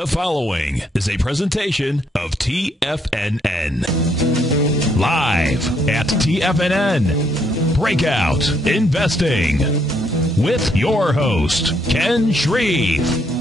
The following is a presentation of TFNN. Live at TFNN. Breakout Investing. With your host, Ken Shreve.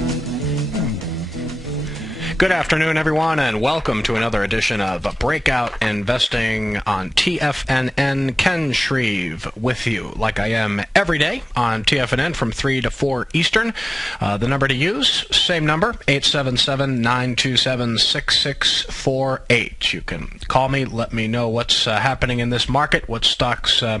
Good afternoon, everyone, and welcome to another edition of Breakout Investing on TFNN. Ken Shreve with you, like I am every day on TFNN from 3 to 4 Eastern. Uh, the number to use, same number, 877 927 6648. You can call me, let me know what's uh, happening in this market, what stocks uh,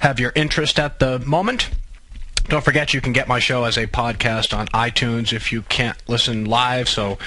have your interest at the moment. Don't forget you can get my show as a podcast on iTunes if you can't listen live. So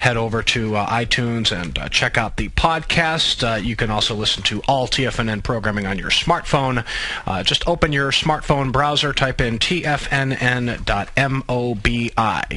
head over to uh, iTunes and uh, check out the podcast. Uh, you can also listen to all TFNN programming on your smartphone. Uh, just open your smartphone browser, type in tfnn.mobi,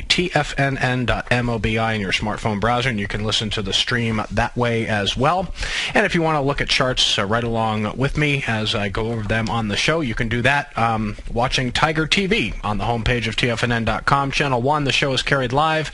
tfnn.mobi in your smartphone browser, and you can listen to the stream that way as well. And if you want to look at charts uh, right along with me as I go over them on the show, you can do that um, watching Tiger TV on the homepage of tfnn.com. Channel 1, the show is carried live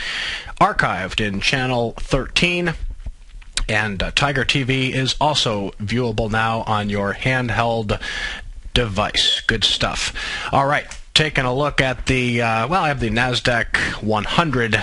archived in channel 13. And uh, Tiger TV is also viewable now on your handheld device. Good stuff. All right. Taking a look at the, uh, well, I have the NASDAQ 100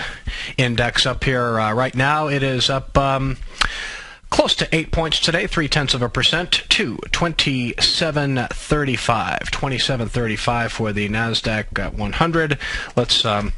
index up here uh, right now. It is up. Um, close to eight points today, three tenths of a percent to 27.35. 27.35 for the NASDAQ 100. Let's um,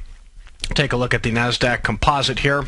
take a look at the NASDAQ composite here.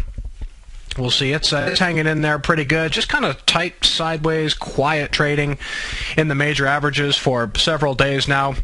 We'll see. It's, uh, it's hanging in there pretty good. Just kind of tight, sideways, quiet trading in the major averages for several days now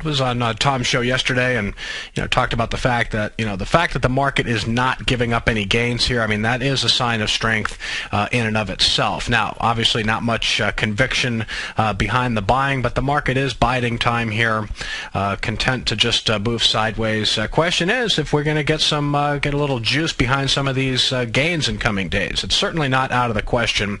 was on uh, Tom's show yesterday and you know talked about the fact that you know the fact that the market is not giving up any gains here. I mean that is a sign of strength uh, in and of itself. Now, obviously, not much uh, conviction uh, behind the buying, but the market is biding time here, uh, content to just uh, move sideways. question is if we're going to get some get a little juice behind some of these gains in coming days. It's certainly not out of the question,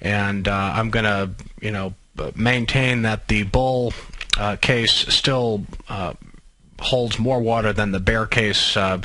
and I'm going to you know maintain that the bull uh, case still uh, holds more water than the bear case uh,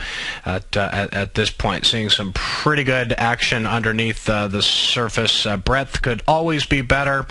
at, uh, at, this point. Seeing some pretty good action underneath uh, the surface. Uh, breadth could always be better.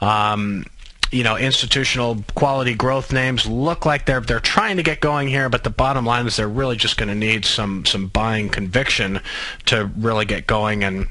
Um, you know, institutional quality growth names look like they're they're trying to get going here, but the bottom line is they're really just going to need some some buying conviction to really get going and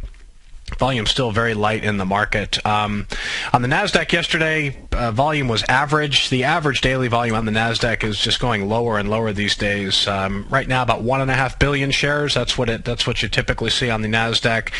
Volume still very light in the market. Um, on the Nasdaq yesterday, uh, volume was average. The average daily volume on the Nasdaq is just going lower and lower these days. Um, right now, about one and a half billion shares. That's what it. That's what you typically see on the Nasdaq.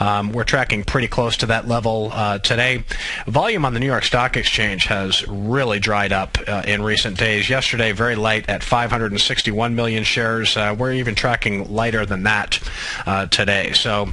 Um, we're tracking pretty close to that level uh, today. Volume on the New York Stock Exchange has really dried up uh, in recent days. Yesterday, very light at 561 million shares. Uh, we're even tracking lighter than that uh, today. So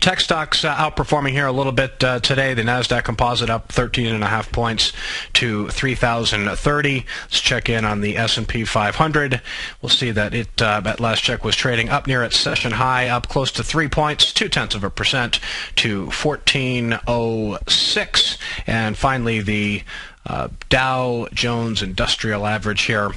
Tech stocks uh, outperforming here a little bit uh, today. The Nasdaq Composite up 13 and a half points to 3,030. Let's check in on the S&P 500. We'll see that it uh, at last check was trading up near its session high, up close to three points, two tenths of a percent to 1406. And finally, the uh, Dow Jones Industrial Average here.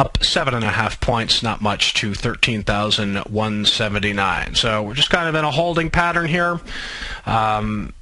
Uh, up seven and a half points, not much, to 13,179. So we're just kind of in a holding pattern here. Um,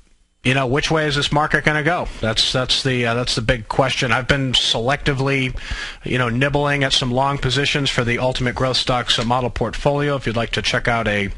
you know, which way is this market going to go? That's that's the uh, that's the big question. I've been selectively, you know, nibbling at some long positions for the Ultimate Growth Stocks model portfolio. If you'd like to check out a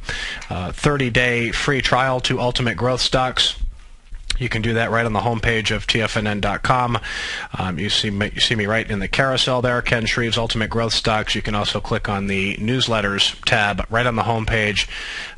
30-day uh, free trial to Ultimate Growth Stocks you can do that right on the homepage of tfnn.com. Um, you see me, you see me right in the carousel there, Ken Shreve's Ultimate Growth Stocks. You can also click on the newsletters tab right on the homepage.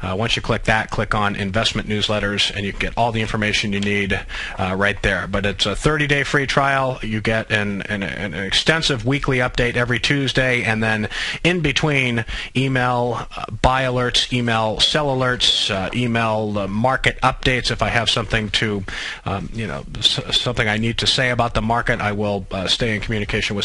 Uh, once you click that, click on investment newsletters, and you get all the information you need uh, right there. But it's a 30-day free trial. You get an, an, an, extensive weekly update every Tuesday, and then in between, email uh, buy alerts, email sell alerts, uh, email market updates if I have something to um, you know, something I need to say about the market, I will uh, stay in communication with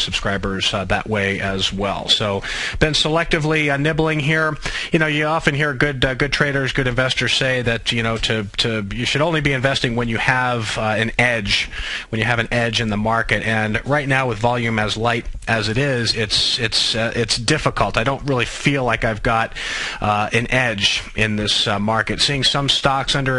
subscribers uh, that way as well. So, been selectively uh, nibbling here. You know, you often hear good uh, good traders, good investors say that you know to to you should only be investing when you have uh, an edge, when you have an edge in the market. And right now, with volume as light as it is, it's it's uh, it's difficult. I don't really feel like I've got uh, an edge in this uh, market. Seeing some stocks under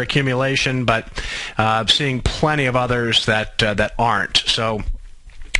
accumulation, but uh, seeing plenty of others that uh, that aren't. So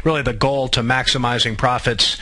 really the goal to maximizing profits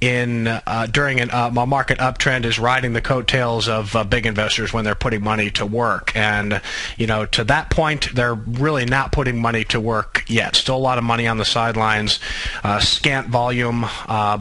in uh, during an, uh, a market uptrend is riding the coattails of uh, big investors when they're putting money to work. And you know, to that point, they're really not putting money to work yet. Still a lot of money on the sidelines, uh, scant volume uh,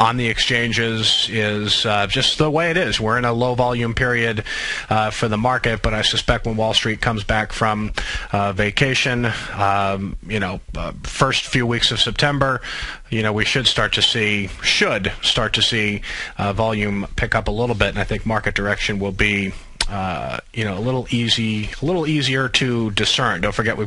on the exchanges is uh, just the way it is. We're in a low volume period uh, for the market, but I suspect when Wall Street comes back from uh, vacation, um, you know, uh, first few weeks of September, you know, we should start to see should start to see uh, volume pick up a little bit, and I think market direction will be uh, you know, a little easy, a little easier to discern. Don't forget, we've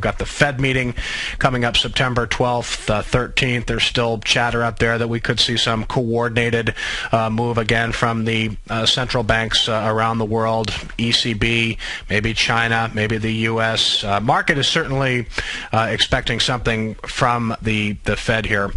got the Fed meeting coming up September 12th, uh, 13th. There's still chatter out there that we could see some coordinated uh, move again from the uh, central banks uh, around the world, ECB, maybe China, maybe the U.S. market is certainly expecting something from the the Fed here.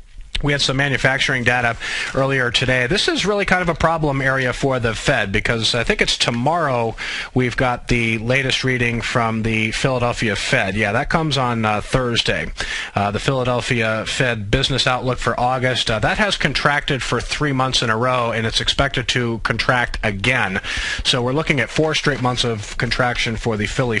We had some manufacturing data earlier today. This is really kind of a problem area for the Fed because I think it's tomorrow we've got the latest reading from the Philadelphia Fed. Yeah, that comes on uh, Thursday. Uh, the Philadelphia Fed business outlook for August. Uh, that has contracted for three months in a row and it's expected to contract again. So we're looking at four straight months of contraction for the Philly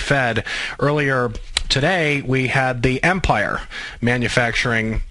Fed. Earlier today, we had the Empire manufacturing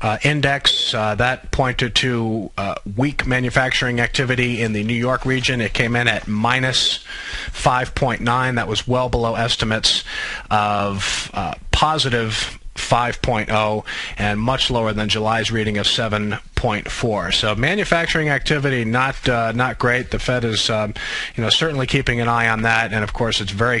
uh, index uh, that pointed to uh, weak manufacturing activity in the New York region. It came in at minus 5.9. That was well below estimates of uh, positive 5.0 and much lower than July's reading of 7.4. So manufacturing activity not uh, not great. The Fed is um, you know certainly keeping an eye on that, and of course it's very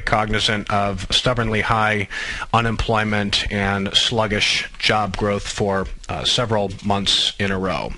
cognizant of stubbornly high unemployment and sluggish job growth for uh, several months in a row.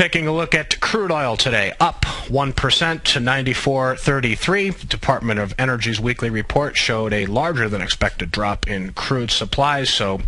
Taking a look at crude oil today, up 1% to 94.33. Department of Energy's weekly report showed a larger than expected drop in crude supplies, so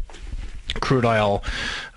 crude oil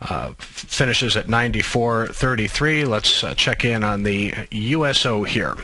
uh, finishes at 94.33. Let's uh, check in on the USO here.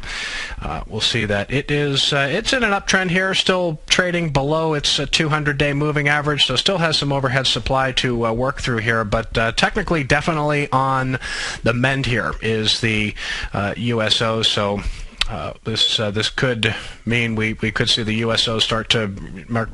Uh, we'll see that it is uh, it's in an uptrend here, still trading below its 200-day uh, moving average, so still has some overhead supply to uh, work through here. But technically, definitely on the mend here is the USO. So uh, this uh, this could mean we, we could see the USO start to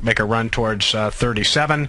make a run towards uh, 37,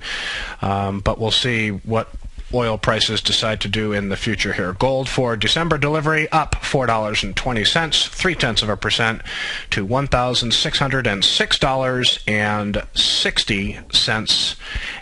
um, but we'll see what oil prices decide to do in the future here. Gold for December delivery up $4.20, three tenths of a percent to $1,606.60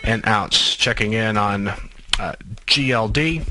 an ounce. Checking in on uh, GLD.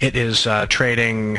It is uh, trading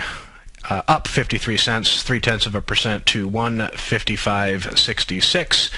uh, up 53 cents, three tenths of a percent to 155.66.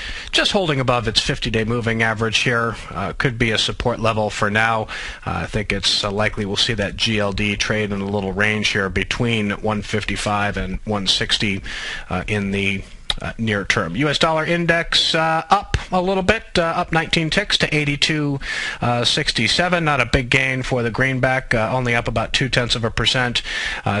Just holding above its 50-day moving average here. Uh, could be a support level for now. Uh, I think it's uh, likely we'll see that GLD trade in a little range here between 155 and 160 uh, in the uh, near term. U.S. dollar index uh, up a little bit, uh, up 19 ticks to 82.67. Uh, Not a big gain for the greenback, uh, only up about two tenths of a percent. Uh,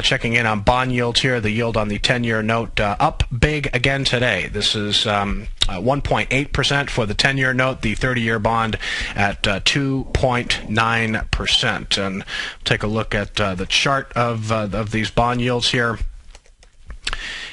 checking in on bond yields here, the yield on the 10-year note up big again today. This is um, 1.8% for the 10-year note, the 30-year bond at 2.9%. And take a look at the chart of of these bond yields here.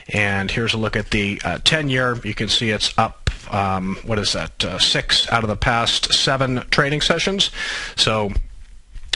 And here's a look at the 10-year. Uh, you can see it's up, um, what is that, uh, six out of the past seven trading sessions. So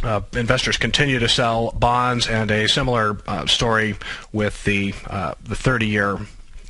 uh, investors continue to sell bonds, and a similar uh, story with the uh, the 30-year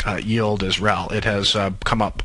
uh, yield as well. It has come up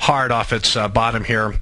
hard off its bottom here.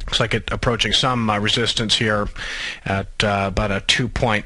Looks like it approaching some resistance here at about a two point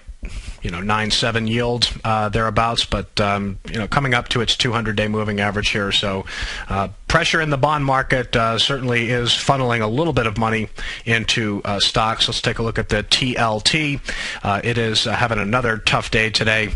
you know nine seven yield uh, thereabouts, but um, you know coming up to its 200-day moving average here. So uh, pressure in the bond market uh, certainly is funneling a little bit of money into uh, stocks. Let's take a look at the TLT. Uh, it is having another tough day today.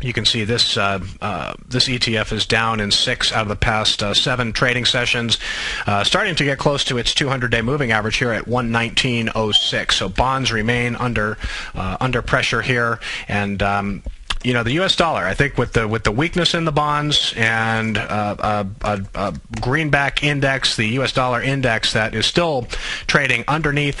You can see this uh, uh, this ETF is down in six out of the past uh, seven trading sessions, uh, starting to get close to its 200-day moving average here at 119.06. So bonds remain under uh, under pressure here, and um, you know the U.S. dollar. I think with the with the weakness in the bonds and uh, a, a, greenback index, the U.S. dollar index that is still trading underneath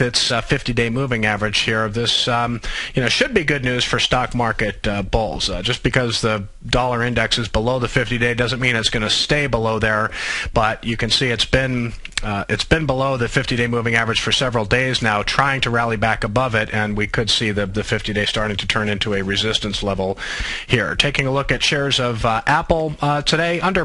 its 50-day uh, moving average here. Of this um, you know should be good news for stock market uh, bulls. Uh, just because the dollar index is below the 50-day doesn't mean it's going to stay below there. But you can see it's been uh, it's been below the 50-day moving average for several days now, trying to rally back above it, and we could see the, the 50-day starting to turn into a resistance level here. Taking a look at shares of uh, Apple uh, today, under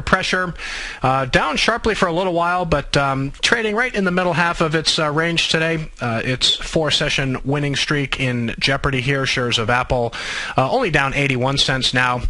pressure, uh, down sharply for a little while, but um, trading right in the middle half of its uh, range today. Uh, its four-session winning streak in jeopardy here. Shares of Apple only down 81 cents now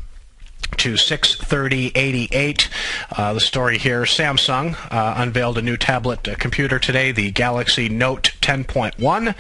to 63088. Uh, the story here Samsung uh, unveiled a new tablet uh, computer today, the Galaxy Note 10.1. Uh,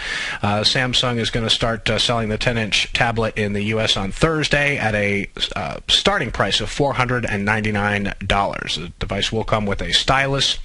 Samsung is going to start uh, selling the 10 inch tablet in the U.S. on Thursday at a uh, starting price of $499. The device will come with a stylus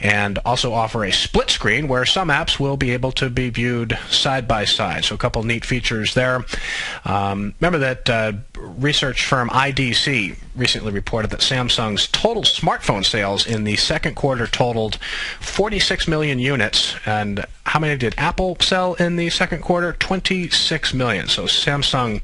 and also offer a split screen where some apps will be able to be viewed side by side. So, a couple neat features there. Um, remember that research firm ID CNBC recently reported that Samsung's total smartphone sales in the second quarter totaled 46 million units. And how many did Apple sell in the second quarter? 26 million. So Samsung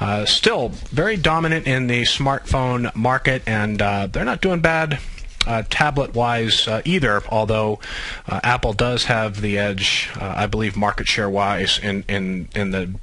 uh, still very dominant in the smartphone market, and uh, they're not doing bad. Uh, tablet wise uh, either, although uh, Apple does have the edge, uh, I believe, market share wise in, in, in the,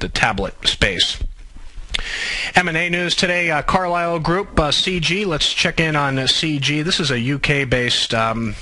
the tablet space. M&A news today, uh, Carlyle Group, uh, CG. Let's check in on uh, CG. This is a UK-based um,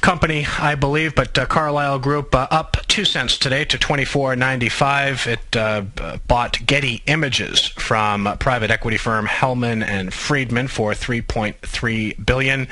company, I believe, but uh, Carlyle Group uh, up two cents today to 24.95. It uh, bought Getty Images from private equity firm Hellman and Friedman for 3.3 billion.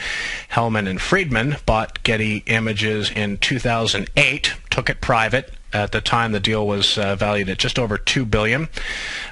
Hellman and Friedman bought Getty Images in 2008, took it private at the time, the deal was uh, valued at just over two billion.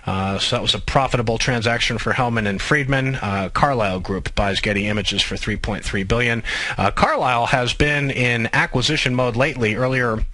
Uh, so that was a profitable transaction for Hellman and Friedman. Uh, Carlyle Group buys Getty Images for 3.3 billion. Uh, Carlyle has been in acquisition mode lately. Earlier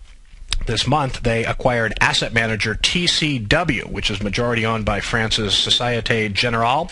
this month, they acquired asset manager TCW, which is majority owned by France's Societe Generale.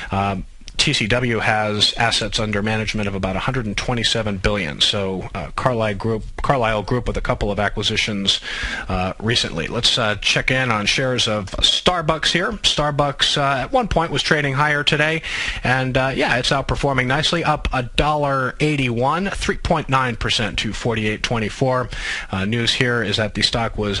Um, TCW has assets under management of about 127 billion. So uh, Carlyle Group, Carlyle Group, with a couple of acquisitions uh, recently. Let's uh, check in on shares of Starbucks here. Starbucks uh, at one point was trading higher today, and uh, yeah, it's outperforming nicely, up a dollar 81, 3.9 percent to 48.24. Uh, news here is that the stock was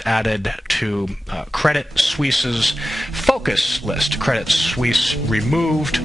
added to Credit Suisse's focus list. Credit Suisse removed.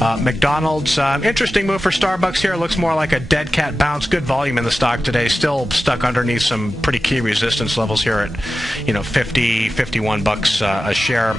Uh, McDonald's, uh, interesting move for Starbucks here. Looks more like a dead cat bounce. Good volume in the stock today. Still stuck underneath some pretty key resistance levels here at, you know, 50, 51 bucks uh, a share.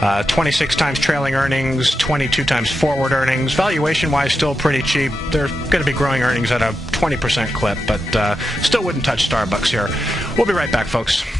Uh, 26 times trailing earnings, 22 times forward earnings. Valuation-wise, still pretty cheap. They're going to be growing earnings at a 20% clip, but uh, still wouldn't touch Starbucks here. We'll be right back, folks.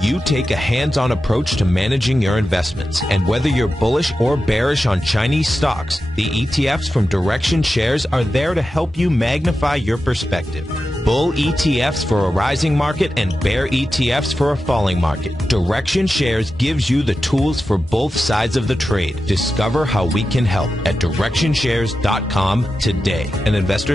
You take a hands on approach to managing your investments. And whether you're bullish or bearish on Chinese stocks, the ETFs from Direction Shares are there to help you magnify your perspective. bull ETFs for a rising market and bear ETFs for a falling market. Direction Shares gives you the tools for both sides of the trade. Discover how we can help at directionshares.com today. An investor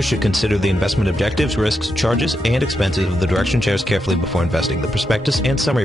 should consider the investment objectives, risks, charges, and expenses of the Direction Shares carefully before investing. The prospectus and summary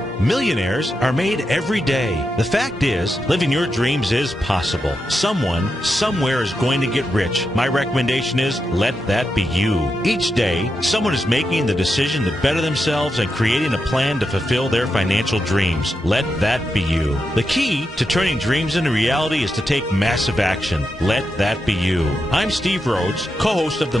Millionaires are made every day. The fact is, living your dreams is possible. Someone, somewhere is going to get rich. My recommendation is let that be you. Each day, someone is making the decision to better themselves and creating a plan to fulfill their financial dreams. Let that be you. The key to turning dreams into reality is to take massive action. Let that be you. I'm Steve Rhodes, co-host of the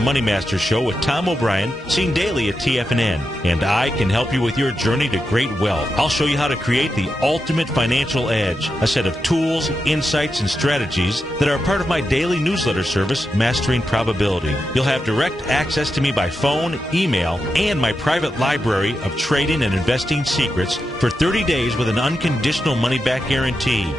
Money Master Show with Tom O'Brien, seen daily at TFNN, and I can help you with your journey to great wealth. I'll show you how to create the ultimate financial edge, a set of tools, insights, and strategies that are part of my daily newsletter service, Mastering Probability. You'll have direct access to me by phone, email, and my private library of trading and investing secrets for 30 days with an unconditional money back guarantee.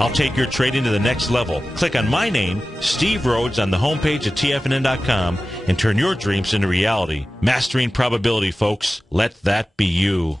I'll take your trading to the next level. Click on my name, Steve Rhodes, on the homepage at TFNN.com and turn your dreams into reality. Mastering Probability, folks. Let that be you.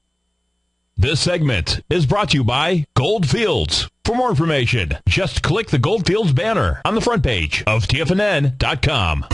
This segment is brought to you by Goldfields. For more information, just click the Goldfields banner on the front page of TFNN.com.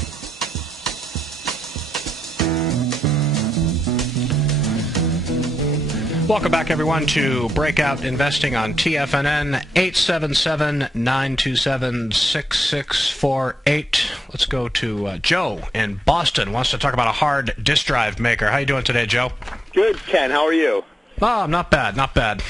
Welcome back, everyone, to Breakout Investing on TFNN 877-927-6648. Let's go to uh, Joe in Boston. Wants to talk about a hard disk drive maker. How are you doing today, Joe? Good, Ken. How are you? Oh, not bad, not bad.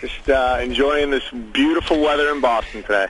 Just uh, enjoying this beautiful weather in Boston today.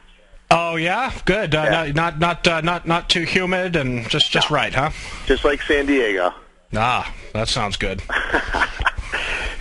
Oh yeah, good. Uh, Yeah. Not not not, uh, not not too humid and just just right, huh? Just like San Diego. Ah, that sounds good.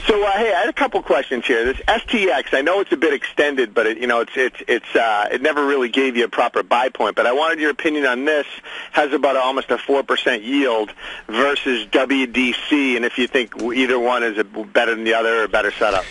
So, uh, hey, I had a couple questions here. This STX, I know it's a bit extended, but it, you know, it's it's it's uh, it never really gave you a proper buy point. But I wanted your opinion on this. Has about almost a four percent yield versus WDC, and if you think either one is a, better than the other or better setup.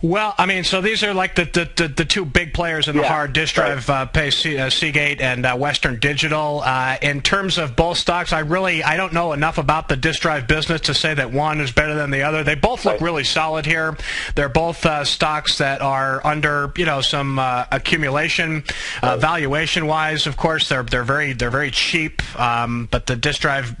Well, I mean, so these are like the the, the, the two big players in the Yeah, hard disk drive uh, pay C, uh, Seagate and uh, Western Digital. Uh, in terms of both stocks, I really I don't know enough about the disk drive business to say that one is better than the other. They both look Right. really solid here. They're both uh, stocks that are under you know some uh, accumulation, uh, valuation wise. Of course, they're they're very they're very cheap. Um, but the disk drive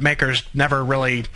makers never really.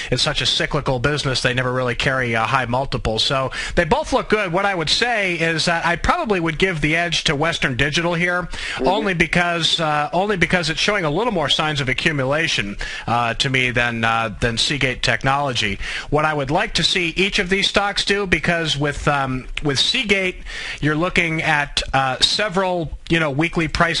It's such a cyclical business. They never really carry a high multiple. So they both look good. What I would say is that I probably would give the edge to Western Digital here, only because uh, only because it's showing a little more signs of accumulation uh, to me than uh, than Seagate Technology. What I would like to see each of these stocks do, because with um, with Seagate, you're looking at uh, several you know weekly price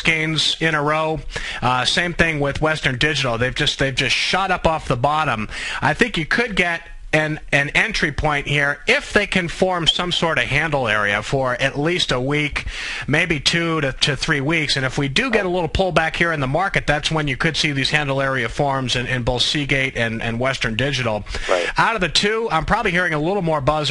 gains in a row. Uh, same thing with Western Digital. They've just they've just shot up off the bottom. I think you could get an an entry point here if they can form some sort of handle area for at least a week, maybe two to, to three weeks. And if we do get a little pullback here in the market, that's when you could see these handle area forms in, in both Seagate and, and Western Digital. Right. Out of the two, I'm probably hearing a little more buzz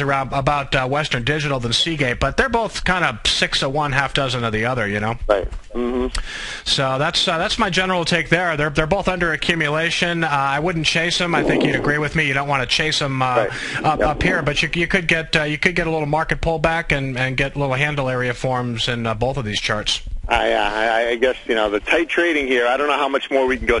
around about uh, Western Digital than Seagate, but they're both kind of six of one, half dozen of the other. You know. Right. Mm-hmm. So that's uh, that's my general take there. They're they're both under accumulation. Uh, I wouldn't chase them. I think you'd agree with me. You don't want to chase them uh, Right. up, Yep. up here, but you, you could get uh, you could get a little market pullback and, and get little handle area forms in uh, both of these charts. I, uh, I I guess you know the tight trading here. I don't know how much more we can go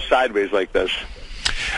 sideways like this.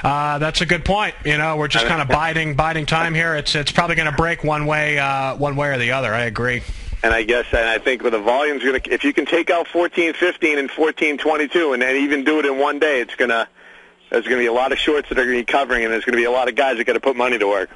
Uh, that's a good point. You know, we're just kind of biding biding time here. It's it's probably going to break one way uh, one way or the other. I agree. And I guess, and I think with the volume's going to, if you can take out fourteen fifteen and fourteen twenty two, and then even do it in one day, it's going to, there's going to be a lot of shorts that are going to be covering, and there's going to be a lot of guys that got to put money to work.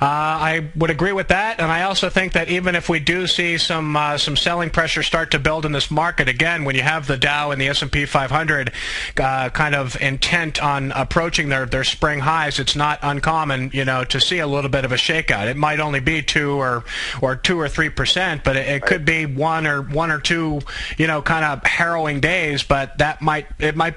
Uh, I would agree with that, and I also think that even if we do see some uh, some selling pressure start to build in this market again, when you have the Dow and the S&P 500 uh, kind of intent on approaching their, their spring highs, it's not uncommon, you know, to see a little bit of a shakeout. It might only be two or or two or three percent, but it, it could be one or one or two, you know, kind of harrowing days. But that might it might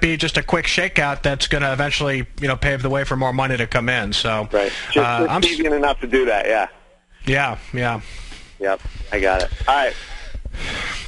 be just a quick shakeout that's going to eventually, you know, pave the way for more money to come in. So Right. Uh, I'm deviant enough to do that. Yeah. yeah, yeah. Yep. I got it. All right.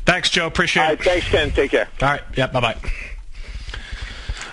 Thanks, Joe. Appreciate All it. Thanks, Ken. Take care. All right. Yep. Bye bye.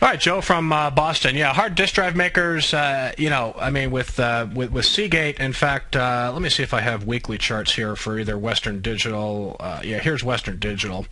All right, Joe from uh, Boston. Yeah, hard disk drive makers. Uh, you know, I mean, with uh, with with Seagate. In fact, uh, let me see if I have weekly charts here for either Western Digital. Uh, yeah, here's Western Digital,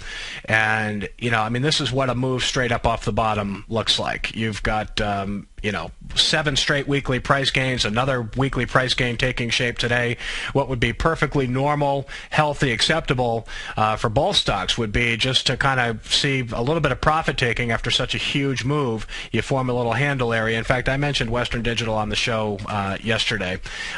and you know, I mean, this is what a move straight up off the bottom looks like. You've got um, you know seven straight weekly price gains, another weekly price gain taking shape today. What would be perfectly normal, healthy, acceptable uh, for both stocks would be just to kind of see a little bit of profit taking after such a huge move. You form a little handle area. In fact, I mentioned Western Digital on the show uh, yesterday.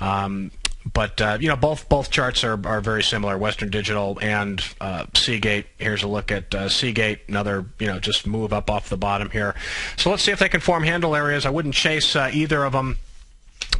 Um, but uh, you know both both charts are, are very similar. Western Digital and uh, Seagate. Here's a look at uh, Seagate. Another you know just move up off the bottom here. So let's see if they can form handle areas. I wouldn't chase uh, either of them.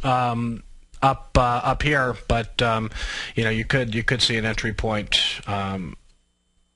Um, up uh, up here, but um, you know you could you could see an entry point um,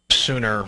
sooner.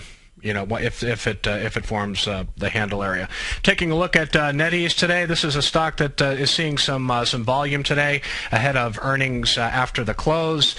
You know, if if it uh, if it forms uh, the handle area. Taking a look at uh, NetEase today, this is a stock that uh, is seeing some uh, some volume today ahead of earnings uh, after the close,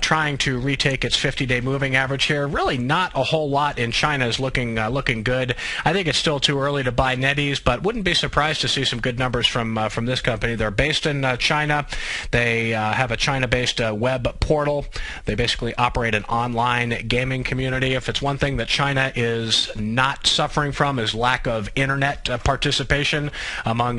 trying to retake its 50-day moving average here. Really, not a whole lot in China is looking looking good. I think it's still too early to buy NetEase, but wouldn't be surprised to see some good numbers from from this company. They're based in China. They have a China-based web portal. They basically operate an online gaming community. If it's one thing that China is not suffering from is lack of internet uh, participation among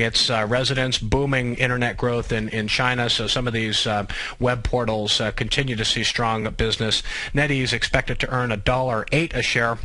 its uh, residents, booming internet growth in, in China. So some of these uh, web portals uh, continue to see strong business. NetEase expected to earn a dollar eight a share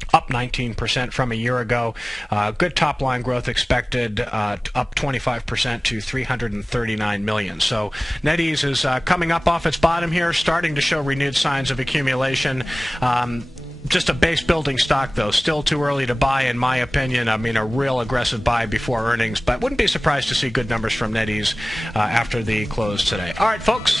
up 19% from a year ago. Uh, good top line growth expected, uh, up 25% to 339 million. So NetEase is uh, coming up off its bottom here, starting to show renewed signs of accumulation. Um, just a base building stock, though. Still too early to buy, in my opinion. I mean, a real aggressive buy before earnings, but wouldn't be surprised to see good numbers from NetEase uh, after the close today. All right, folks,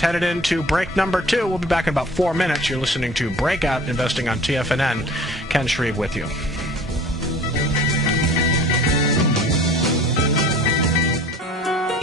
headed into break number two. We'll be back in about four minutes. You're listening to Breakout Investing on TFNN. Ken Shreve with you.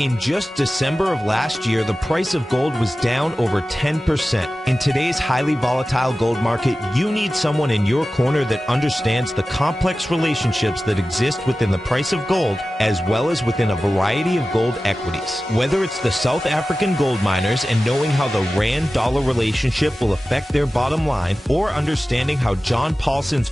In just December of last year, the price of gold was down over 10%. In today's highly volatile gold market, you need someone in your corner that understands the complex relationships that exist within the price of gold as well as within a variety of gold equities. Whether it's the South African gold miners and knowing how the rand dollar relationship will affect their bottom line or understanding how John Paulson's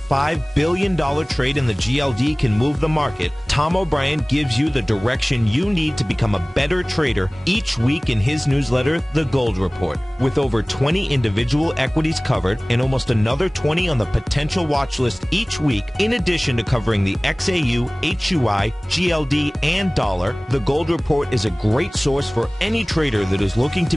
$5 billion trade in the GLD can move the market, Tom O'Brien gives you the direction you need to become better trader each week in his newsletter, The Gold Report. With over 20 individual equities covered and almost another 20 on the potential watch list each week, in addition to covering the XAU, HUI, GLD, and dollar, The Gold Report is a great source for any trader that is looking to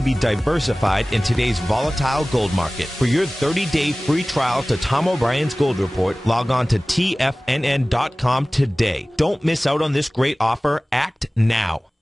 be diversified in today's volatile gold market. For your 30-day free trial to Tom O'Brien's Gold Report, log on to tfnn.com today. Don't miss out on this great offer. Act now.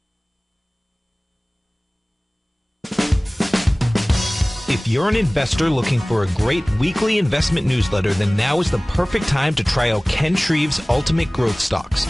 If you're an investor looking for a great weekly investment newsletter, then now is the perfect time to try out Ken Shreve's Ultimate Growth Stocks.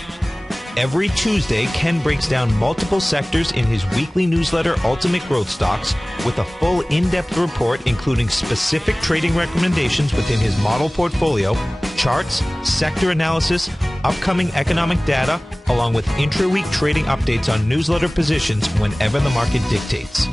Every Tuesday, Ken breaks down multiple sectors in his weekly newsletter, Ultimate Growth Stocks, with a full in-depth report including specific trading recommendations within his model portfolio, charts, sector analysis, upcoming economic data, along with intra-week trading updates on newsletter positions whenever the market dictates.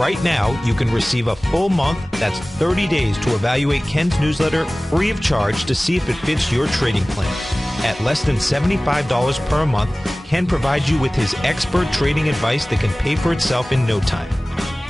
Right now, you can receive a full month, that's 30 days, to evaluate Ken's newsletter free of charge to see if it fits your trading plan. At less than $75 per month, Ken provides you with his expert trading advice that can pay for itself in no time.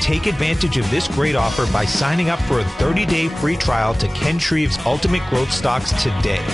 Take advantage of this great offer by signing up for a 30-day free trial to Ken Shreve's Ultimate Growth Stocks today.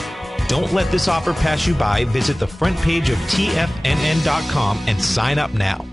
Don't let this offer pass you by. Visit the front page of TFNN.com and sign up now.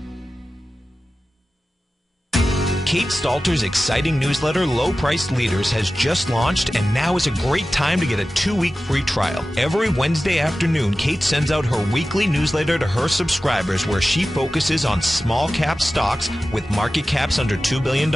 Kate Stalter's exciting newsletter, Low Priced Leaders, has just launched, and now is a great time to get a two week free trial. Every Wednesday afternoon, Kate sends out her weekly newsletter to her subscribers where she focuses on small cap stocks with market caps under $2 billion,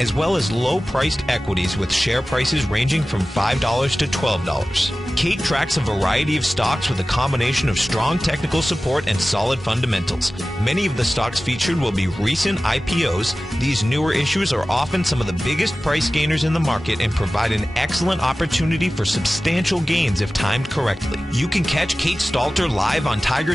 as well as low priced equities with share prices ranging from $5 to $12. Kate tracks a variety of stocks with a combination of strong technical support and solid fundamentals. Many of the stocks featured will be recent IPOs. These newer issues are often some of the biggest price gainers in the market and provide an excellent opportunity for substantial gains if timed correctly. You can catch Kate Stalter live on Tiger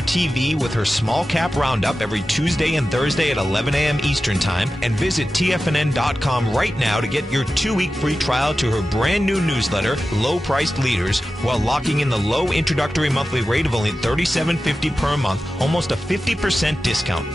TV with her small cap roundup every Tuesday and Thursday at 11 a.m. Eastern Time and visit TFNN.com right now to get your two-week free trial to her brand new newsletter, Low Priced Leaders, while locking in the low introductory monthly rate of only $37.50 per month, almost a 50% discount.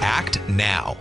Act now.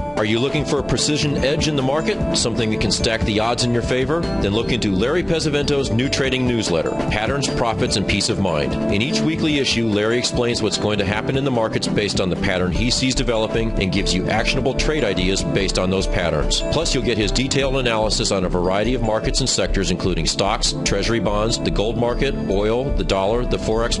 Are you looking for a precision edge in the market? Something that can stack the odds in your favor? Then look into Larry Pesavento's new trading newsletter, Patterns, Profits, and Peace of Mind. In each weekly issue, Larry explains what's going to happen in the markets based on the pattern he sees developing and gives you actionable trade ideas based on those patterns. Plus, you'll get his detailed analysis on a variety of markets and sectors, including stocks, treasury bonds, the gold market, oil, the dollar, the forex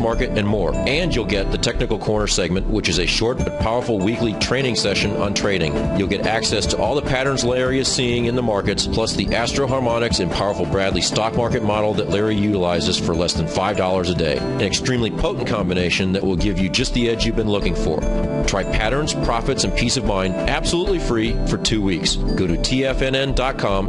market, and more. And you'll get the Technical Corner segment, which is a short but powerful weekly training session on trading. You'll get access to all the patterns Larry is seeing in the markets, plus the Astro Harmonics and powerful Bradley stock market model that Larry utilizes for less than $5 a day. An extremely potent combination that will give you just the edge you've been looking for. Try patterns, profits, and peace of mind absolutely free for two weeks. Go to TFNN.com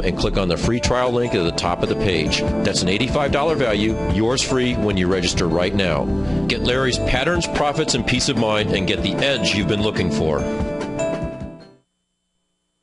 and click on the free trial link at the top of the page. That's an $85 value, yours free when you register right now. Get Larry's patterns, profits, and peace of mind and get the edge you've been looking for.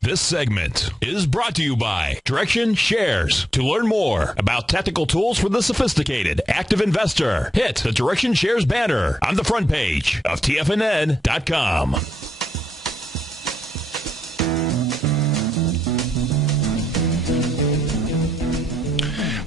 This segment is brought to you by Direction Shares. To learn more about tactical tools for the sophisticated active investor, hit the Direction Shares banner on the front page of TFNN.com.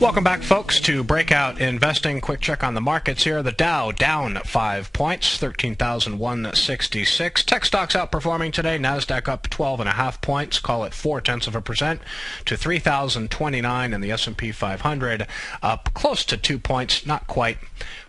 Welcome back, folks, to Breakout Investing. Quick check on the markets here. The Dow down five points, 13,166. Tech stocks outperforming today. NASDAQ up 12.5 points, call it four tenths of a percent, to 3,029. And the S&P 500 up close to two points, not quite,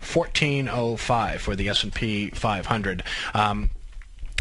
1405 for the S&P 500. Um,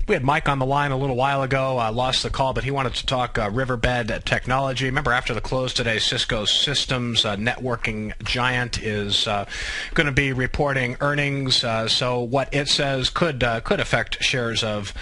we had Mike on the line a little while ago. Uh, lost the call, but he wanted to talk uh, Riverbed technology. Remember, after the close today, Cisco Systems, uh, networking giant, is uh, going to be reporting earnings. Uh, so what it says could could affect shares of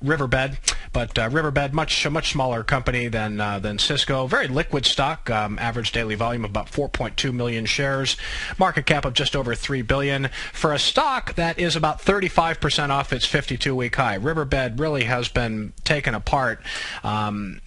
Riverbed, but Riverbed much a much smaller company than than Cisco. Very liquid stock. Um, average daily volume of about 4.2 million shares. Market cap of just over three billion for a stock that is about 35% off its 52-week high. Riverbed bed really has been taken apart. Um,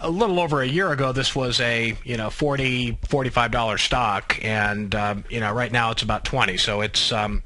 a little over a year ago, this was a you know 40 45 dollar stock, and uh, you know right now it's about 20. So it's um,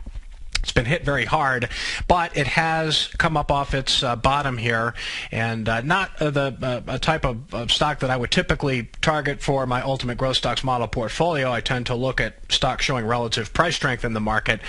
it's been hit very hard, but it has come up off its uh, bottom here, and uh, not uh, the uh, a type of, of, stock that I would typically target for my ultimate growth stocks model portfolio. I tend to look at stocks showing relative price strength in the market,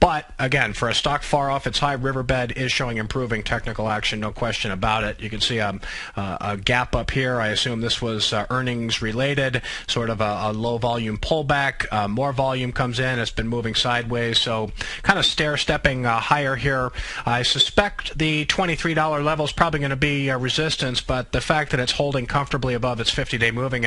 but again, for a stock far off its high, Riverbed is showing improving technical action, no question about it. You can see um, a gap up here. I assume this was uh, earnings related, sort of a, a low volume pullback. Uh, more volume comes in. It's been moving sideways, so kind of stair stepping uh, higher here. I suspect the $23 level is probably going to be uh, resistance, but the fact that it's holding comfortably above its 50-day moving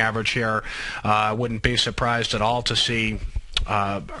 average here, I uh, wouldn't be surprised at all to see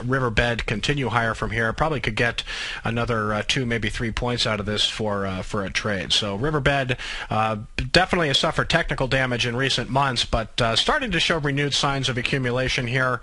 Riverbed continue higher from here. Probably could get another uh, two, maybe three points out of this for uh, for a trade. So Riverbed uh, definitely has suffered technical damage in recent months, but uh, starting to show renewed signs of accumulation here.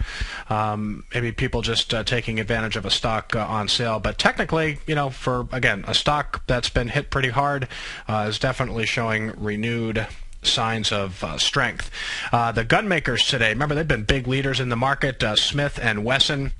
Um, maybe people just uh, taking advantage of a stock on sale, but technically, you know, for again a stock that's been hit pretty hard, is definitely showing renewed signs of uh, strength. Uh, the gun makers today, remember they've been big leaders in the market. Uh, Smith and Wesson.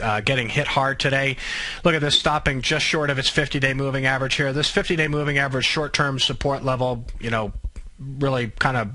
Uh, getting hit hard today. Look at this stopping just short of its 50-day moving average here. This 50-day moving average short-term support level, you know, really kind of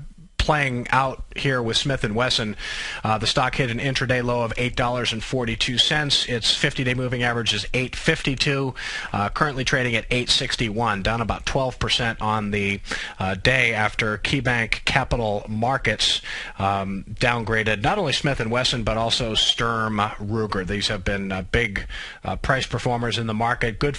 playing out here with Smith and Wesson. Uh, the stock hit an intraday low of eight dollars and forty-two cents. Its 50-day moving average is 852. Uh, currently trading at 861, down about 12 percent on the uh, day after KeyBanc Capital Markets um, downgraded not only Smith and Wesson but also Sturm Ruger. These have been uh, big uh, price performers in the market. Good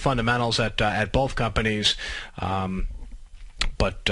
fundamentals at uh, at both companies. Um, but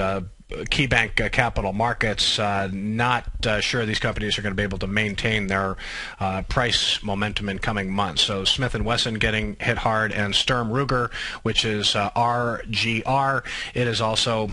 KeyBanc uh, Capital Markets, uh, not uh, sure these companies are going to be able to maintain their uh, price momentum in coming months. So Smith & Wesson getting hit hard, and Sturm Ruger, which is RGR, it is also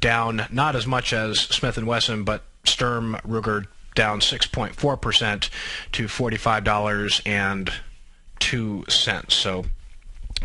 down not as much as Smith & Wesson, but Sturm Ruger down 6.4% to $45.02. So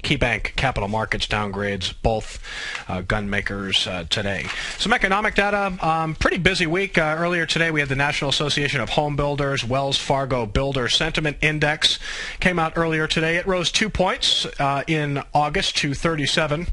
KeyBanc Capital Markets downgrades both uh, gun makers uh, today. Some economic data. Um, pretty busy week. Uh, earlier today, we had the National Association of Home Builders Wells Fargo Builder Sentiment Index came out earlier today. It rose two points uh, in August to 37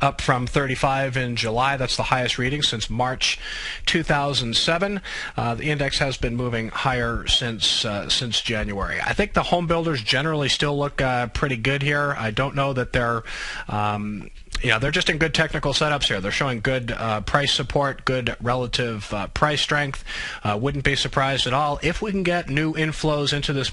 up from 35 in July. That's the highest reading since March 2007. Uh, the index has been moving higher since uh, since January. I think the home builders generally still look uh, pretty good here. I don't know that they're um, yeah, they're just in good technical setups here. They're showing good uh, price support, good relative uh, price strength. Uh, wouldn't be surprised at all if we can get new inflows into this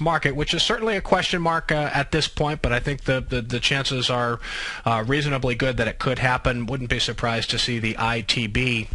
market, which is certainly a question mark uh, at this point, but I think the, the, the chances are uh, reasonably good that it could happen. Wouldn't be surprised to see the ITB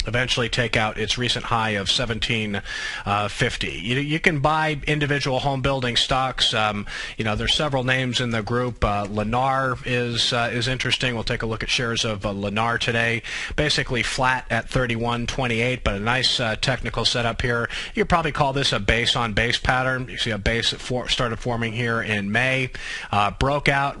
eventually take out its recent high of 1750. Uh, you, you, can buy individual home building stocks. Um, you know, there's several names in the group. Uh, Lennar is uh, is interesting. We'll take a look at shares of uh, Lennar today. Basically flat at 31.28, but a nice uh, technical setup here. You could probably call this a base on base pattern. You see a base that for, started forming here in May, uh, broke out,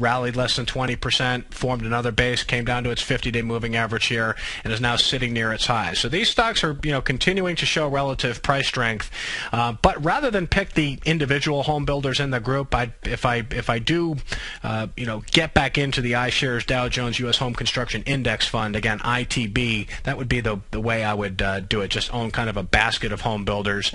rallied less than 20%, formed another base, came down to its 50-day moving average here, and is now sitting near its high. So these stocks are you know continuing to show relative price strength. Uh, but rather than pick the individual home builders in the group, I, if I if I do uh, you know get back into the iShares Dow Jones U.S. Home Construction Index Fund again ITB, that would be the the way I would uh, do it. Just own kind of a basket of home builders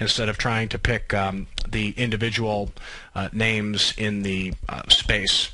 instead of trying to pick um, the individual uh, names in the uh, space.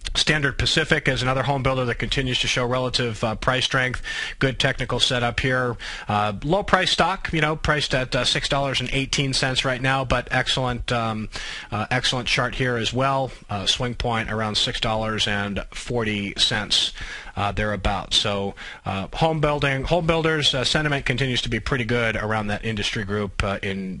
Standard Pacific is another home builder that continues to show relative uh, price strength. Good technical setup here. Uh, low price stock, you know, priced at uh, six dollars and eighteen cents right now, but excellent, um, uh, excellent chart here as well. Uh, swing point around six dollars and forty cents uh, thereabouts. So uh, home building, home builders uh, sentiment continues to be pretty good around that industry group in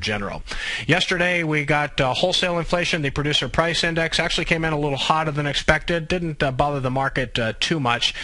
general. Yesterday we got wholesale inflation. The producer price index actually came in a little hotter than expected. Didn't bother the market too much.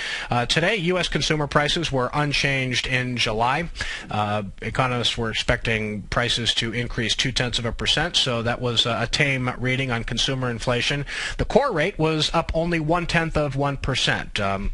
today, U.S. consumer prices were unchanged in July. economists were expecting prices to increase two tenths of a percent, so that was a tame reading on consumer inflation. The core rate was up only one tenth of one percent. Um,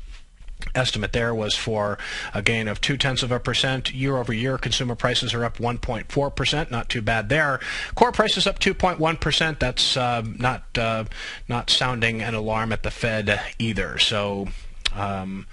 estimate there was for a gain of two tenths of a percent year over year. Consumer prices are up 1.4 percent, not too bad there. Core prices up 2.1 percent. That's uh, not uh, not sounding an alarm at the Fed either. So. Um,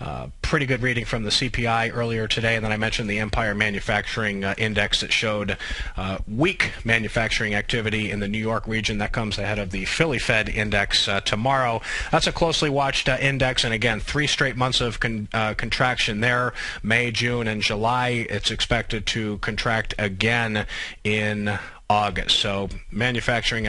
uh, pretty good reading from the CPI earlier today, and then I mentioned the Empire Manufacturing uh, Index that showed uh, weak manufacturing activity in the New York region. That comes ahead of the Philly Fed Index uh, tomorrow. That's a closely watched uh, index, and again, three straight months of con- contraction there May, June, and July. It's expected to contract again in August. So manufacturing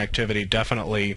activity definitely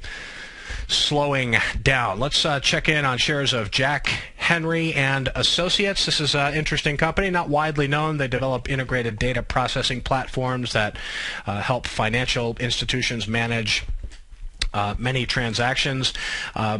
slowing down. Let's check in on shares of Jack Henry and Associates. This is an interesting company, not widely known. They develop integrated data processing platforms that uh, help financial institutions manage uh, many transactions. Uh,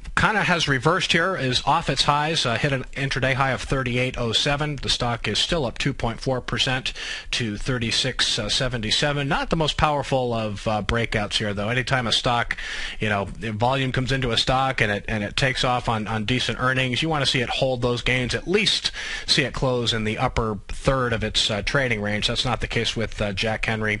kind of has reversed here, is off its highs, uh, hit an intraday high of 38.07. The stock is still up 2.4% to 36.77. Not the most powerful of uh, breakouts here, though. Anytime a stock, you know, volume comes into a stock and it and it takes off on, on decent earnings, you want to see it hold those gains, at least see it close in the upper third of its uh, trading range. That's not the case with uh, Jack Henry.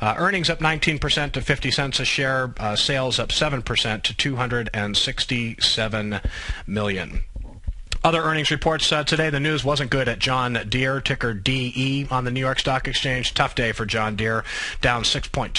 Uh, earnings up 19% to 50 cents a share. Uh, sales up 7% to 260 Seven million. Other earnings reports uh, today. The news wasn't good at John Deere, ticker DE on the New York Stock Exchange. Tough day for John Deere, down 6.2%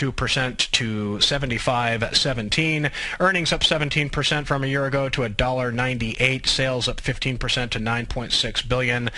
to 75.17. Earnings up 17% from a year ago to $1.98. Sales up 15% to 9.6 billion.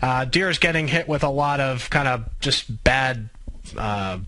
Uh, Deere is getting hit with a lot of kind of just bad. Uh,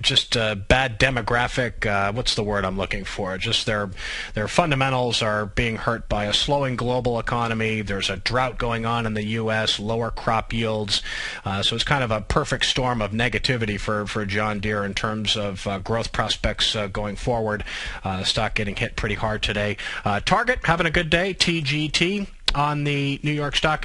just uh, bad demographic. Uh, what's the word I'm looking for? Just their their fundamentals are being hurt by a slowing global economy. There's a drought going on in the U.S. Lower crop yields. Uh, so it's kind of a perfect storm of negativity for for John Deere in terms of uh, growth prospects uh, going forward. Uh, stock getting hit pretty hard today. Target having a good day. TGT on the New York Stock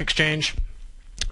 Exchange.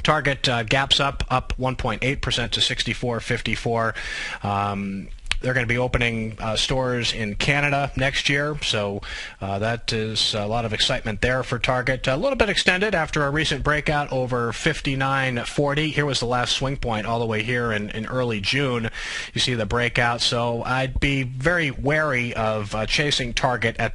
Target uh, gaps up, up 1.8% to 64.54. Um, they're going to be opening uh, stores in Canada next year, so uh, that is a lot of excitement there for Target. A little bit extended after a recent breakout over 59.40. Here was the last swing point all the way here in, in early June. You see the breakout, so I'd be very wary of uh, chasing Target at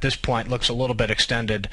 this point. Looks a little bit extended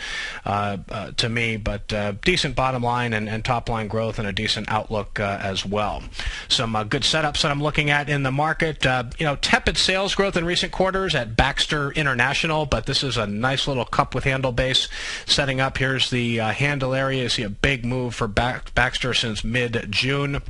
uh, uh, to me, but uh, decent bottom line and, and, top line growth and a decent outlook as well. Some good setups that I'm looking at in the market. you know, tepid sales growth in recent quarters at Baxter International, but this is a nice little cup with handle base setting up. Here's the uh, handle area. You see a big move for Baxter since mid-June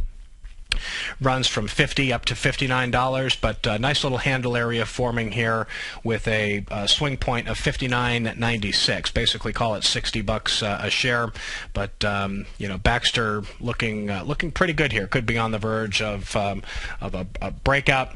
runs from 50 up to $59 but a nice little handle area forming here with a uh, swing point of 59.96 basically call it 60 bucks uh, a share but um, you know Baxter looking uh, looking pretty good here could be on the verge of um, of a, a breakout uh,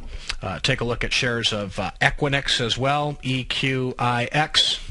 take a look at shares of uh, Equinix as well EQIX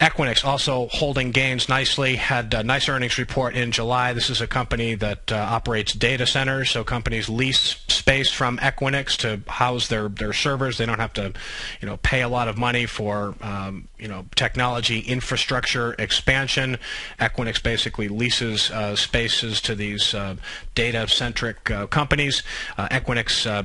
Equinix also holding gains nicely, had a nice earnings report in July. This is a company that uh, operates data centers, so companies lease space from Equinix to house their, their servers. They don't have to, you know, pay a lot of money for, um, you know, technology infrastructure expansion. Equinix basically leases uh, spaces to these uh, data-centric uh, companies. Uh, Equinix uh,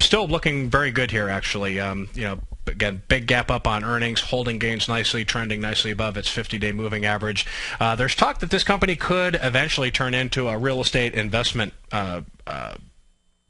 still looking very good here, actually. Um, you know, again, big gap up on earnings, holding gains nicely, trending nicely above its 50-day moving average. Uh, there's talk that this company could eventually turn into a real estate investment uh, uh,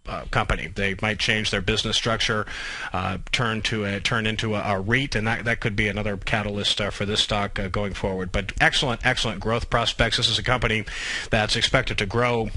uh, company. They might change their business structure, uh, turn to a, turn into a, a, REIT, and that that could be another catalyst uh, for this stock uh, going forward. But excellent, excellent growth prospects. This is a company that's expected to grow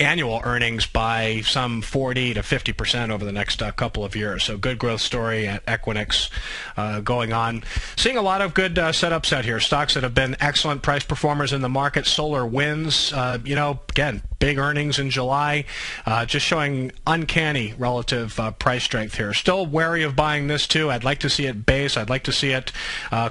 annual earnings by some 40 to 50 percent over the next uh, couple of years. So good growth story at Equinix uh, going on. Seeing a lot of good uh, setups out here. Stocks that have been excellent price performers in the market. SolarWinds, uh, you know, again, big earnings in July, uh, just showing uncanny relative uh, price strength here. Still wary of buying this too. I'd like to see it base. I'd like to see it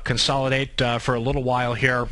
consolidate for a little while here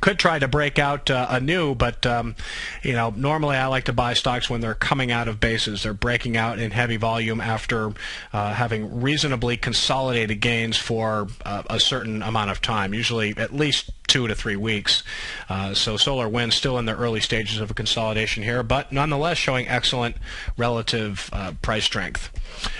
could try to break out uh, anew, but um, you know, normally I like to buy stocks when they're coming out of bases. They're breaking out in heavy volume after uh, having reasonably consolidated gains for uh, a certain amount of time, usually at least two to three weeks. Uh, so SolarWinds still in the early stages of a consolidation here, but nonetheless showing excellent relative uh, price strength.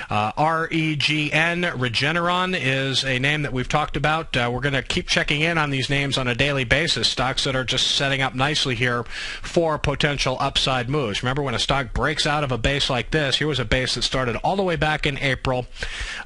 Uh, REGN, Regeneron, is a name that we've talked about. Uh, we're going to keep checking in on these names on a daily basis, stocks that are just setting up nicely here for potential upside moves. Remember, when a stock breaks out of a base like this, here was a base that started all the way back in April.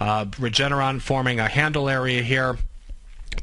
Uh, Regeneron forming a handle area here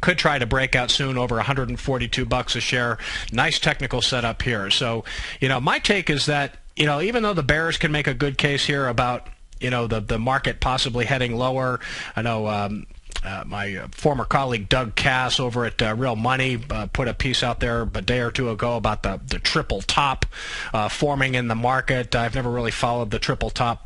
could try to break out soon over 142 bucks a share. Nice technical setup here. So, you know, my take is that you know, even though the Bears can make a good case here about you know the the market possibly heading lower. I know um, uh, my uh, former colleague Doug Kass over at uh, Real Money uh, put a piece out there a day or two ago about the, the triple top uh, forming in the market. I've never really followed the triple top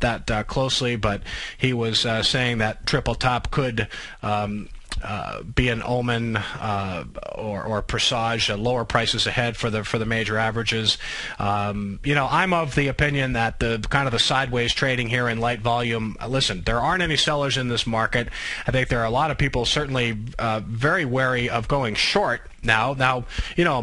that uh, closely, but he was saying that triple top could. Um, uh, be an omen uh, or, or presage uh, lower prices ahead for the for the major averages. Um, you know, I'm of the opinion that the kind of the sideways trading here in light volume. Uh, listen, there aren't any sellers in this market. I think there are a lot of people certainly uh, very wary of going short now. Now, you know, a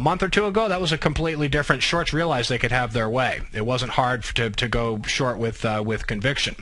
month or two ago, that was a completely different. Shorts realized they could have their way. It wasn't hard to to go short with with conviction,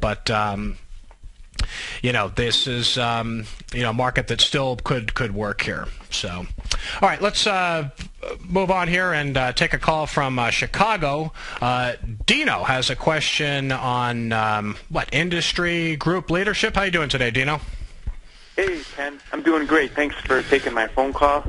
but. Um, you know, this is um, you know a market that still could could work here. So, all right, let's uh, move on here and uh, take a call from uh, Chicago. Uh, Dino has a question on um, what industry group leadership. How you doing today, Dino? Hey, Ken. I'm doing great. Thanks for taking my phone call.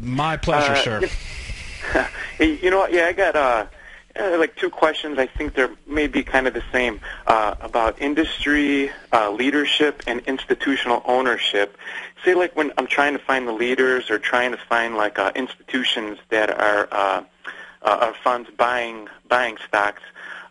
My pleasure, uh, sir. hey, you know what? Yeah, I got uh, like two questions. I think they're maybe kind of the same uh, about industry uh, leadership and institutional ownership. Say, like when I'm trying to find the leaders or trying to find like uh, institutions that are uh, uh, are funds buying buying stocks.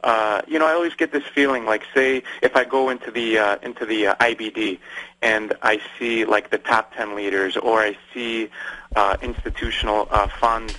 Uh, you know, I always get this feeling like, say, if I go into the uh, into the uh, IBD and I see like the top ten leaders, or I see uh, institutional uh, funds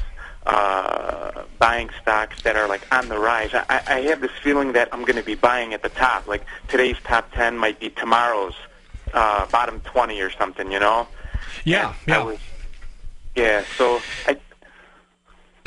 uh, buying stocks that are like on the rise. I, I have this feeling that I'm going to be buying at the top. Like today's top 10 might be tomorrow's uh, bottom 20 or something, you know? Yeah, and yeah. Was, yeah, so I,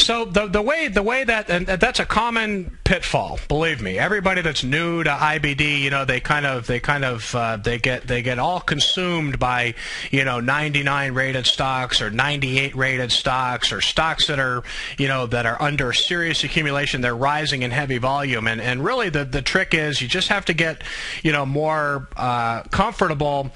so the the way the way that and that's a common pitfall. Believe me, everybody that's new to IBD, you know, they kind of they kind of uh, they get they get all consumed by you know 99 rated stocks or 98 rated stocks or stocks that are you know that are under serious accumulation. They're rising in heavy volume, and and really the the trick is you just have to get you know more uh, comfortable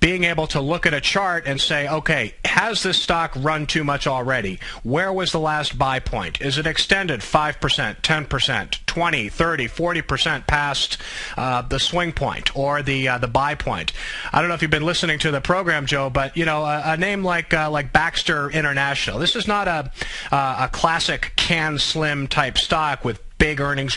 being able to look at a chart and say, okay, has this stock run too much already? Where was the last buy point? Is it extended 5%, 10%, 20, 30, 40% past uh, the swing point or the uh, the buy point? I don't know if you've been listening to the program, Joe, but you know a, a name like uh, like Baxter International. This is not a uh, a classic CAN SLIM type stock with big earnings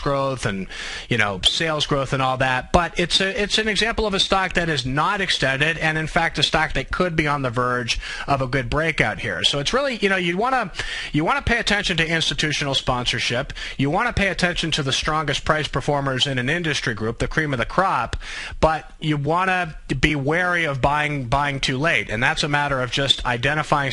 growth and you know sales growth and all that. But it's a it's an example of a stock that is not extended, and in fact a stock that could be on the verge of a good breakout here. So it's really you know you want to you want to pay attention to institutional sponsorship. You want to pay attention to the strongest price performers in an industry group, the cream of the crop. But you want to be wary of buying buying too late, and that's a matter of just identifying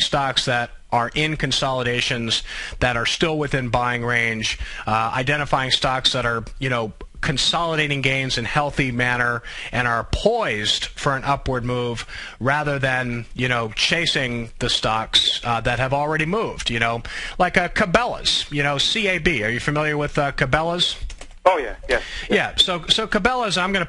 stocks that are in consolidations that are still within buying range, uh, identifying stocks that are, you know, consolidating gains in healthy manner and are poised for an upward move rather than you know chasing the stocks uh, that have already moved you know like a uh, Cabela's you know CAB are you familiar with uh, Cabela's Oh yeah, yeah, yeah. Yeah. So so Cabela's, I'm going to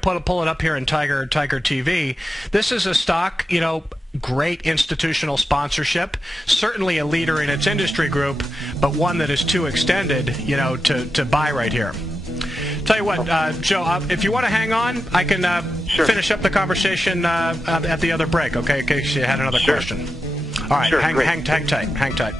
pull pull it up here in Tiger Tiger TV. This is a stock, you know, great institutional sponsorship, certainly a leader in its industry group, but one that is too extended, you know, to, to buy right here. Tell you what, uh, Joe, uh, if you want to hang on, I can uh, sure. finish up the conversation uh, at the other break, okay, in case you had another sure. question. All right, sure, hang, hang, hang tight, hang tight.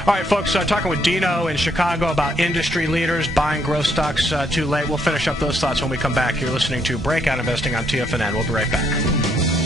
All right, folks, uh, talking with Dino in Chicago about industry leaders buying growth stocks uh, too late. We'll finish up those thoughts when we come back. You're listening to Breakout Investing on TFNN. We'll be right back.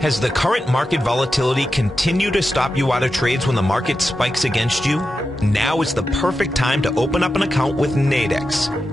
Has the current market volatility continued to stop you out of trades when the market spikes against you? Now is the perfect time to open up an account with Nadex.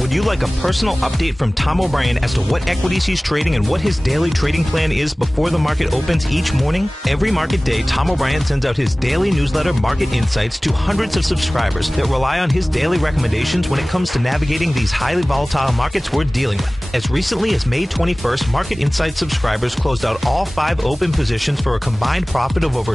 Would you like a personal update from Tom O'Brien as to what equities he's trading and what his daily trading plan is before the market opens each morning? Every market day, Tom O'Brien sends out his daily newsletter, Market Insights, to hundreds of subscribers that rely on his daily recommendations when it comes to navigating these highly volatile markets we're dealing with. As recently as May 21st, Market Insights subscribers closed out all five open positions for a combined profit of over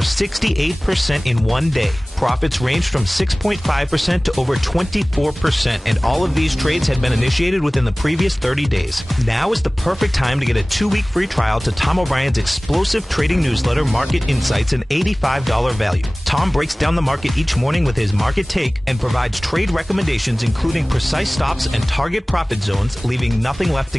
68% in one day. Profits ranged from 6.5% to over 24%, and all of these trades had been initiated within the previous 30 days. Now is the perfect time to get a two-week free trial to Tom O'Brien's explosive trading newsletter, Market Insights, an $85 value. Tom breaks down the market each morning with his market take and provides trade recommendations including precise stops and target profit zones, leaving nothing left to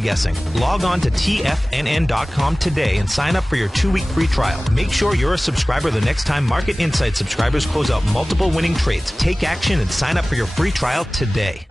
guessing. Log on to tfnn.com today and sign up for your two-week free trial. Make sure you're a subscriber the next time Market Insights subscribers close out multiple winning trades. Take action and sign up for your free trial today.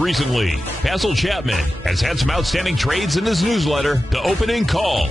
Recently, Basil Chapman has had some outstanding trades in his newsletter, The Opening Call.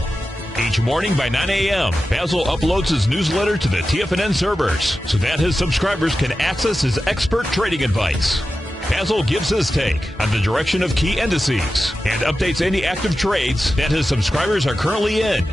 Each morning by 9 a.m., Basil uploads his newsletter to the TFNN servers so that his subscribers can access his expert trading advice. Basil gives his take on the direction of key indices and updates any active trades that his subscribers are currently in.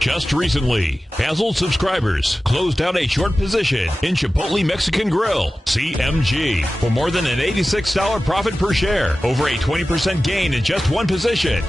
Just recently, Basil subscribers closed out a short position in Chipotle Mexican Grill, CMG, for more than an $86 profit per share, over a 20% gain in just one position.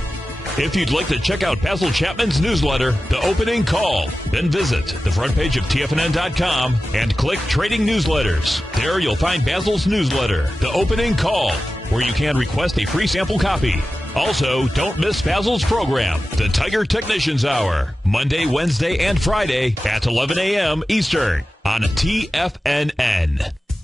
If you'd like to check out Basil Chapman's newsletter, The Opening Call, then visit the front page of TFNN.com and click Trading Newsletters. There you'll find Basil's newsletter, The Opening Call, where you can request a free sample copy. Also, don't miss Basil's program, The Tiger Technicians Hour, Monday, Wednesday, and Friday at 11 a.m. Eastern on TFNN.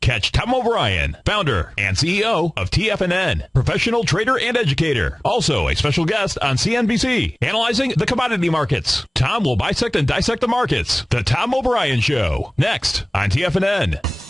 Catch Tom O'Brien, founder and CEO of TFNN, professional trader and educator. Also a special guest on CNBC, analyzing the commodity markets. Tom will bisect and dissect the markets. The Tom O'Brien Show. Next on TFNN.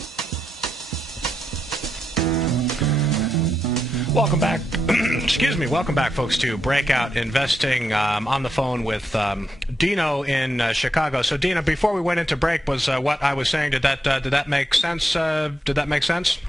Welcome back. Excuse me. Welcome back, folks, to Breakout Investing. Um, on the phone with um, Dino in uh, Chicago. So, Dino, before we went into break, was uh, what I was saying? Did that uh, did that make sense? Uh, did that make sense?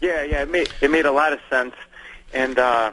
Yeah, yeah. It made it made a lot of sense, and uh,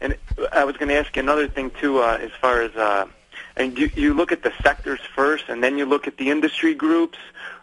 and I was going to ask you another thing too, uh, as far as and you you look at the sectors first, and then you look at the industry groups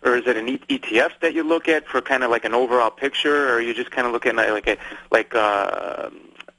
or is it an ETF that you look at for kind of like an overall picture, or are you just kind of looking at like a like uh,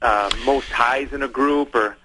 uh, most highs in a group, or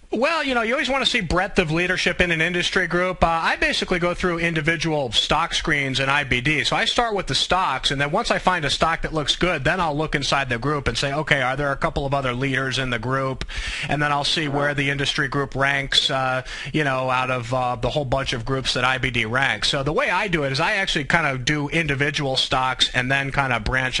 well, you know, you always want to see breadth of leadership in an industry group. Uh, I basically go through individual stock screens in IBD. So I start with the stocks, and then once I find a stock that looks good, then I'll look inside the group and say, okay, are there a couple of other leaders in the group? And then I'll see where the industry group ranks, uh, you know, out of uh, the whole bunch of groups that IBD ranks. So the way I do it is I actually kind of do individual stocks and then kind of branch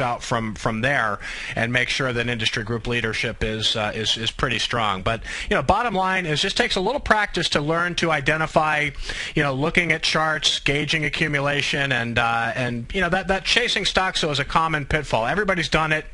out from, from there and make sure that industry group leadership is, uh, is, is pretty strong. But, you know, bottom line is just takes a little practice to learn to identify, you know, looking at charts, gauging accumulation, and uh, and you know that that chasing stocks is a common pitfall. Everybody's done it,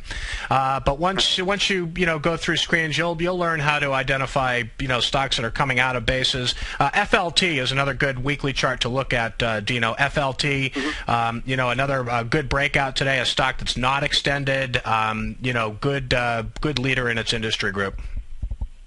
uh, but once once you you know go through screens, you'll you'll learn how to identify you know stocks that are coming out of bases. Uh, FLT is another good weekly chart to look at. Uh, Dino FLT, mm-hmm. um, you know, another uh, good breakout today. A stock that's not extended. Um, you know, good uh, good leader in its industry group.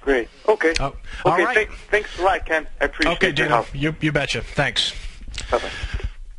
Great. Okay. Oh, okay. All right. Th- thanks a lot, Ken. I appreciate okay, Dino. Help. You you betcha. Thanks. Bye bye.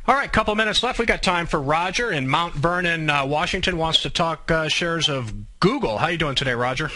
All right, couple minutes left. We got time for Roger in Mount Vernon, uh, Washington. Wants to talk uh, shares of Google. How you doing today, Roger?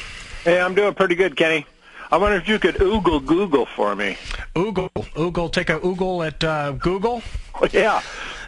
Hey, I'm doing pretty good, Kenny. I wonder if you could oogle Google for me. Oogle, oogle, take a oogle at uh, Google. Yeah.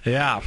Yeah.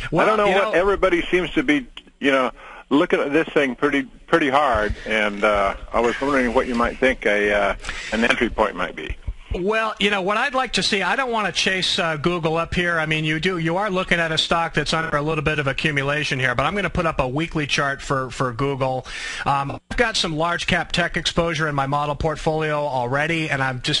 Well, I don't know what know, everybody seems to be, you know, looking at this thing pretty pretty hard, and uh, I was wondering what you might think a uh, an entry point might be. Well, you know what I'd like to see. I don't want to chase uh, Google up here. I mean, you do. You are looking at a stock that's under a little bit of accumulation here, but I'm going to put up a weekly chart for for Google. Um, I've got some large cap tech exposure in my model portfolio already, and I just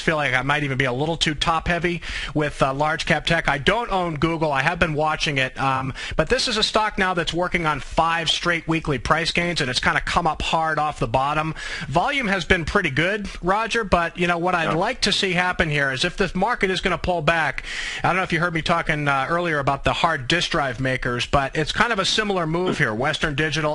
feel like I might even be a little too top heavy with uh, large cap tech. I don't own Google. I have been watching it, um, but this is a stock now that's working on five straight weekly price gains, and it's kind of come up hard off the bottom. Volume has been pretty good, Roger, but you know what I'd like to see happen here is if this market is going to pull back. I don't know if you heard me talking uh, earlier about the hard disk drive makers, but it's kind of a similar move here. Western Digital,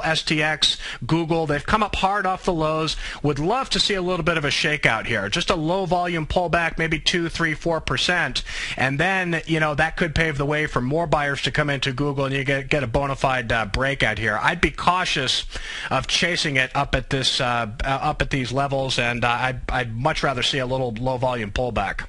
STX, Google, they've come up hard off the lows. Would love to see a little bit of a shakeout here. Just a low volume pullback, maybe two, three, four percent, and then you know that could pave the way for more buyers to come into Google, and you get get a bona fide uh, breakout here. I'd be cautious of chasing it up at this uh, up at these levels, and uh, I'd, I'd much rather see a little low volume pullback.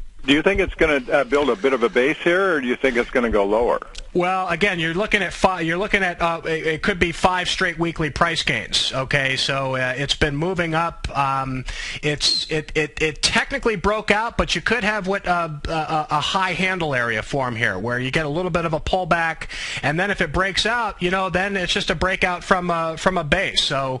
Do you think it's going to uh, build a bit of a base here, or do you think it's going to go lower? Well, again, you're looking at five. You're looking at uh, it, it, could be five straight weekly price gains. Okay, so uh, it's been moving up. Um, it's it, it it technically broke out, but you could have what uh, a, a high handle area form here, where you get a little bit of a pullback, and then if it breaks out, you know, then it's just a breakout from a, from a base. So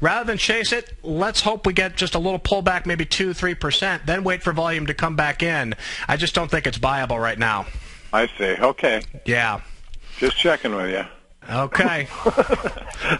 rather than chase it, let's hope we get just a little pullback, maybe two three percent, then wait for volume to come back in. I just don't think it's viable right now. I see. Okay. Yeah. Just checking with you. Okay.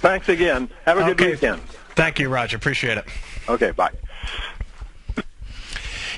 Thanks again. Have a okay. good weekend. Thank you, Roger. Appreciate it. Okay, bye.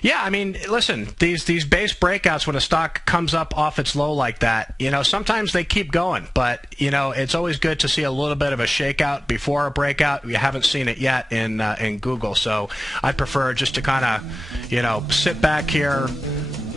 Yeah, I mean, listen, these these base breakouts when a stock comes up off its low like that, you know, sometimes they keep going, but you know, it's always good to see a little bit of a shakeout before a breakout. We haven't seen it yet in uh, in Google, so I prefer just to kind of, you know, sit back here,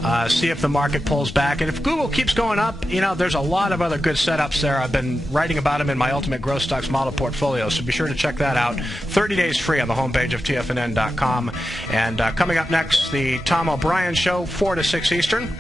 uh, see if the market pulls back. And if Google keeps going up, you know, there's a lot of other good setups there. I've been writing about them in my Ultimate Growth Stocks model portfolio, so be sure to check that out. 30 days free on the homepage of TFNN.com. And uh, coming up next, the Tom O'Brien Show, 4 to 6 Eastern.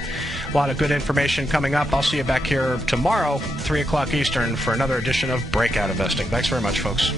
A lot of good information coming up. I'll see you back here tomorrow, 3 o'clock Eastern, for another edition of Breakout Investing. Thanks very much, folks.